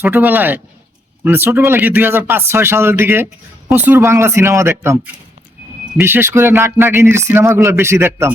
ছোটবেলায় মানে ছোটবেলায় কি দুই হাজার পাঁচ, ছয় সালের দিকে প্রচুর বাংলা সিনেমা দেখতাম। বিশেষ করে নাক নাগিনীর সিনেমাগুলো বেশি দেখতাম,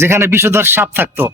যেখানে বিষধর সাপ থাকতো।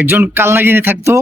একজন কালনাগিনী থাকতো,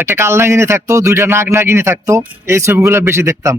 একটা কালনাগিনী থাকতো, দুইটা নাগ নাগিনী থাকতো, এই ছবিগুলো বেশি দেখতাম।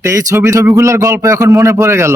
তো এই ছবি ছবিগুলোর গল্প এখন মনে পড়ে গেল।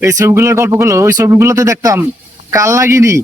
এই ছবিগুলোর গল্পগুলো, ওই ছবিগুলোতে দেখতাম কালনাগিনী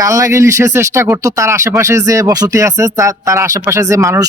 কালনাগিনী সে চেষ্টা করতো, তার আশেপাশে যে বসতি আছে তার আশেপাশে যে মানুষ,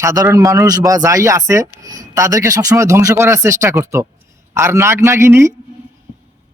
সাধারণ মানুষ বা যাই আছে, তাদেরকে সবসময় ধ্বংস করার চেষ্টা করতো। আর নাগ নাগিনী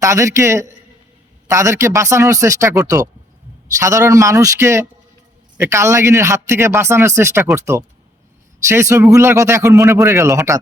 তাদেরকে তাদেরকে বাঁচানোর চেষ্টা করতো। সাধারণ মানুষকে কালনাগিনীর হাত থেকে বাঁচানোর চেষ্টা করতো। সেই ছবিগুলোর কথা এখন মনে পড়ে গেল হঠাৎ।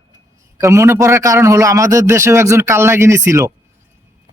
কারণ মনে পড়ার কারণ হলো, আমাদের দেশেও একজন কালনাগিনী ছিল,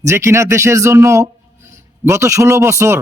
যে কিনা দেশের জন্য গত ষোলো বছর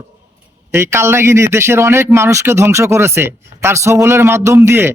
এই কালনাগিনী দেশের অনেক মানুষকে ধ্বংস করেছে। তার সবলের মাধ্যম দিয়ে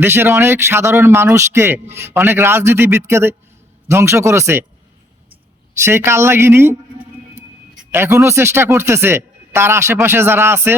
দেশের অনেক সাধারণ মানুষকে, অনেক রাজনীতিবিদকে ধ্বংস করেছে। সেই কালনাগিনী এখনও চেষ্টা করতেছে। তার আশেপাশে যারা আছে,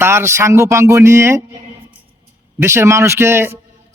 তার সাঙ্গপাঙ্গ নিয়ে দেশের মানুষকে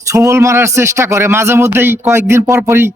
ছবল মারার চেষ্টা করে। মাঝে মধ্যেই কয়েকদিন পরপরই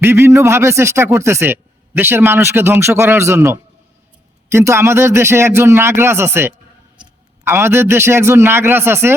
বিভিন্নভাবে চেষ্টা করতেছে দেশের মানুষকে ধ্বংস করার জন্য। কিন্তু আমাদের দেশে একজন নাগরাজ আছে। আমাদের দেশে একজন নাগরাজ আছে,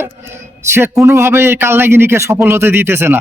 সে কোনোভাবে এই কালনাগিনীকে সফল হতে দিতেছে না।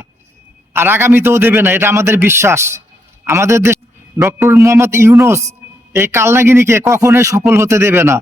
আর আগামীতেও দেবে না, এটা আমাদের বিশ্বাস। আমাদের দেশ ডক্টর মোহাম্মদ ইউনুস এই কালনাগিনীকে কখনোই সফল হতে দেবে না।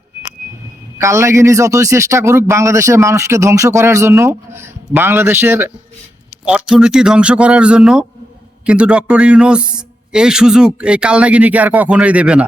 কালনাগিনী যতই চেষ্টা করুক বাংলাদেশের মানুষকে ধ্বংস করার জন্য, বাংলাদেশের অর্থনীতি ধ্বংস করার জন্য, কিন্তু ডক্টর ইউনুস এই সুযোগ, এই কালনাগিনীকে আর কখনোই দেবে না।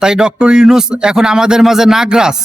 তাই ডক্টর ইউনুস এখন আমাদের মাঝে নাগরাস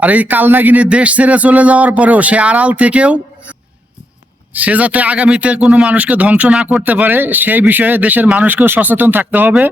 আর এই কালনাগিনী দেশ ছেড়ে চলে যাওয়ার পরেও সে আড়াল থেকেও সে যাতে আগামীতে কোনো মানুষকে ধ্বংস না করতে পারে, সেই বিষয়ে দেশের মানুষকেও সচেতন থাকতে হবে।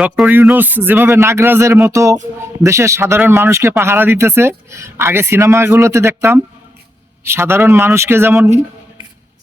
ডক্টর ইউনুস যেভাবে নাগরাজের মতো দেশের সাধারণ মানুষকে পাহারা দিতেছে, আগে সিনেমাগুলোতে দেখতাম, সাধারণ মানুষকে যেমন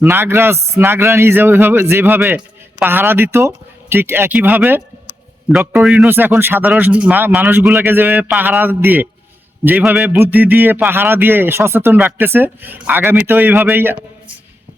নাগরাজ, নাগরানী যেভাবে যেভাবে পাহারা দিত, ঠিক একইভাবে ডক্টর ইউনুস এখন সাধারণ মানুষগুলোকে যেভাবে পাহারা দিয়ে, যেভাবে বুদ্ধি দিয়ে পাহারা দিয়ে সচেতন রাখতেছে, আগামীতেও এইভাবেই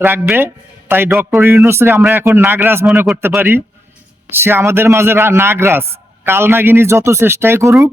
রাখবে। তাই ডক্টর ইউনুসরে আমরা এখন নাগরাজ মনে করতে পারি। সে আমাদের মাঝে নাগরাজ। কালনাগিনী যত চেষ্টাই করুক,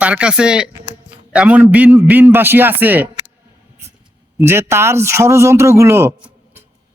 তার কাছে এমন বিন বিনবাসী আছে যে তার ষড়যন্ত্রগুলো,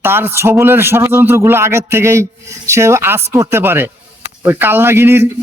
তার ছবলের ষড়যন্ত্রগুলো আগের থেকেই সে আজ করতে পারে। ওই কালনাগিনীর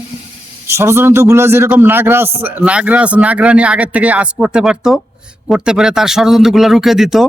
ষড়যন্ত্রগুলো যেরকম নাগরাজ নাগরাজ, নাগরানী আগের থেকে আজ করতে পারতো, করতে পারে তার ষড়যন্ত্রগুলো রুখে দিত।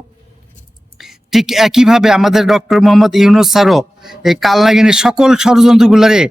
ঠিক একইভাবে আমাদের ডক্টর মোহাম্মদ ইউনুস স্যারও এই কালনাগিনীর সকল ষড়যন্ত্রগুলোরে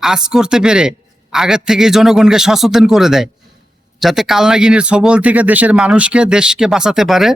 আজ করতে পেরে আগের থেকেই জনগণকে সচেতন করে দেয়, যাতে কালনাগিনীর ছবল থেকে দেশের মানুষকে, দেশকে বাঁচাতে পারে,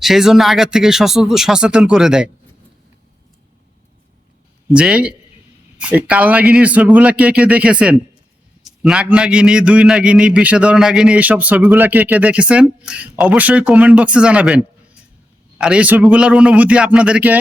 সেই জন্য আগের সচেত- সচেতন করে দেয়। যে এই কালনাগিনীর ছবিগুলো কে কে দেখেছেন? নাগ নাগিনী দুই নাগিনী বিষধর নাগিনী, এইসব ছবিগুলো কে কে দেখেছেন? অবশ্যই কমেন্ট বক্সে জানাবেন। আর এই ছবিগুলোর অনুভূতি আপনাদেরকে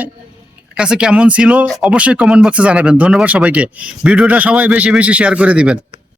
কাছে কেমন ছিল, অবশ্যই কমেন্ট বক্সে জানাবেন। ধন্যবাদ সবাইকে। ভিডিওটা সবাই বেশি বেশি শেয়ার করে দিবেন।